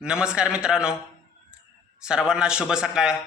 नमस्कार मित्रांनो. सर्वांना शुभ सकाळ.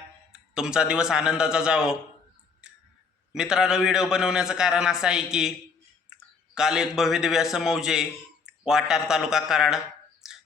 तुमचा दिवस आनंदाचा जावो. मित्रांनो व्हिडिओ बनवण्याचं कारण असं आहे की काल एक भव्यदिव्य असं मौजे वाटार तालुका कराड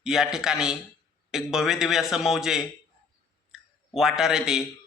या ठिकाणी एक भव्यदिव्य असं मौजे वाटार येथे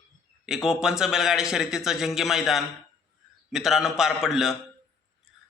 एक ओपनचं बैलगाडी शर्यतीचं जंगी मैदान मित्रांनो पार पडलं.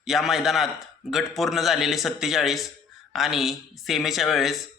या मैदानात गट पूर्ण झालेले सत्तेचाळीस आणि सेमेच्या वेळेस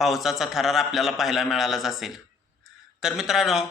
पावसाचा थरार आपल्याला पाहायला मिळालाच असेल. तर मित्रांनो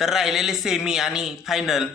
तर राहिलेले सेमी आणि फायनल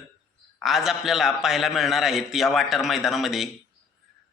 आज आपल्याला पाहायला मिळणार आहेत या वाटर मैदानामध्ये.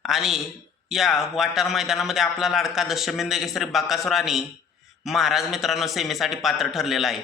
आणि या वाटर मैदानामध्ये आपला लाडका दशमिंद केसरी बाकासुर आणि महाराज मित्रांनो सेमीसाठी पात्र ठरलेला आहे.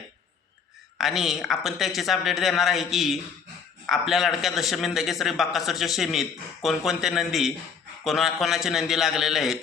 आणि आपण त्याचीच अपडेट देणार आहे की आपल्या लाडक्या दशमिंद केसरी बाकासूरच्या सेमीत कोणकोणते नंदी कोणा कोणाचे नंदी लागलेले आहेत?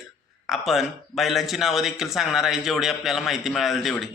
आपण बैलांची नावं देखील सांगणार आहे जेवढी आपल्याला माहिती मिळाली तेवढी.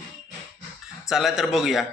चला तर बघूया.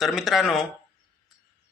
तर मित्रांनो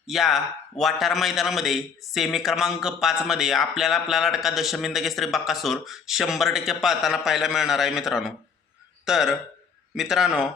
या वाटार मैदानामध्ये सेमी क्रमांक पाचमध्ये आपल्याला आपला लाडका दशमिंद केसरी बक्कासूर शंभर टक्के पाहताना पाहायला मिळणार आहे मित्रांनो. तर मित्रांनो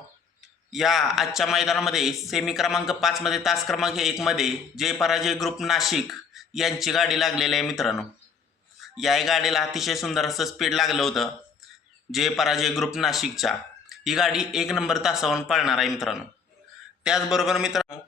या आजच्या मैदानामध्ये सेमी क्रमांक पाचमध्ये तास क्रमांक एकमध्ये जय पराजय ग्रुप नाशिक यांची गाडी लागलेली आहे मित्रांनो. याही गाडीला अतिशय सुंदर असं स्पीड लागलं होतं. जय पराजय ग्रुप नाशिकच्या. ही गाडी एक नंबर तासावरून पळणार आहे मित्रांनो. त्याचबरोबर मित्रांनो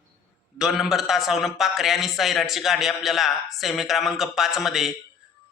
दोन नंबर तासावरून पाखरे आणि सायराटची गाडी आपल्याला सेमी क्रमांक पाचमध्ये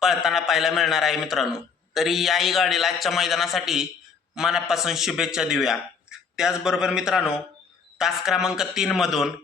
पळताना पाहायला मिळणार आहे मित्रांनो. तरी याही गाडीला आजच्या मैदानासाठी मनापासून शुभेच्छा देऊया. त्याचबरोबर मित्रांनो तास क्रमांक तीनमधून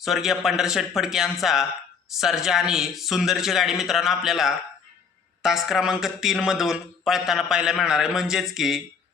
स्वर्गीय पंढरशेठ फडके यांचा सर्जा आणि सुंदरची गाडी मित्रांनो आपल्याला तास क्रमांक तीनमधून पळताना पाहायला मिळणार आहे. म्हणजेच की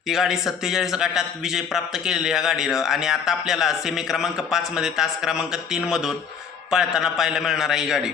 ही गाडी सत्तेचाळीस गटात विजय प्राप्त केलेली या गाडीनं आणि आता आपल्याला सेमी क्रमांक पाचमध्ये तास क्रमांक तीनमधून पळताना पाहायला मिळणार आहे ही गाडी.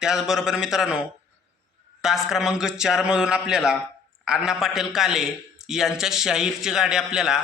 त्याचबरोबर मित्रांनो तास क्रमांक चारमधून आपल्याला अण्णा पाटील काले यांच्या शाहीरची गाडी आपल्याला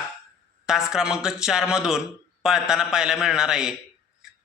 तास क्रमांक चारमधून पळताना पाहायला मिळणार आहे.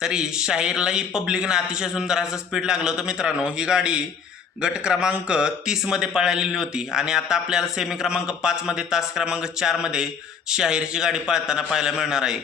तरी शाहीरलाही पब्लिकनं अतिशय सुंदर असं स्पीड लागलं होतं मित्रांनो. ही गाडी गट क्रमांक तीसमध्ये पळालेली होती. आणि आता आपल्याला सेमी क्रमांक पाचमध्ये तास क्रमांक चारमध्ये शाहीरची गाडी पळताना पाहायला मिळणार आहे.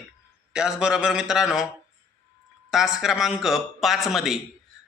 त्याचबरोबर मित्रांनो तास क्रमांक पाचमध्ये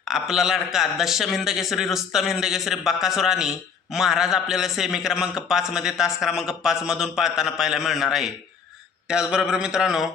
आपला लाडका दशम हिंदकेसरी रुस्तम हिंदकेसरी केसरी महाराज आपल्याला सेमी क्रमांक पाचमध्ये तास क्रमांक पाचमधून पळताना पाहायला मिळणार आहे. त्याचबरोबर मित्रांनो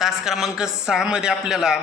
तास क्रमांक सहामध्ये आपल्याला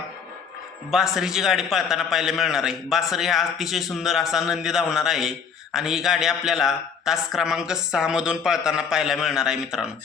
बासरीची गाडी पळताना पाहायला मिळणार आहे. बासरी हा अतिशय सुंदर असा नंदी धावणार आहे आणि ही गाडी आपल्याला तास क्रमांक सहामधून पळताना पाहायला मिळणार आहे मित्रांनो.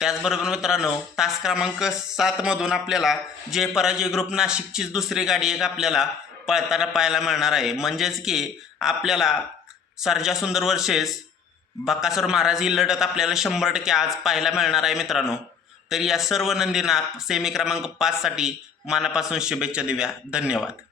त्याचबरोबर मित्रांनो तास क्रमांक सातमधून आपल्याला जय पराजय ग्रुप नाशिकचीच दुसरी गाडी एक आपल्याला पळताना पाहायला मिळणार आहे. म्हणजेच की आपल्याला सर्जा सुंदर वर्षेस बकासूर महाराज ही लढत आपल्याला शंभर टक्के आज पाहायला मिळणार आहे मित्रांनो. तर या सर्व नंदींना सेमी क्रमांक पाचसाठी मनापासून शुभेच्छा देऊया. धन्यवाद.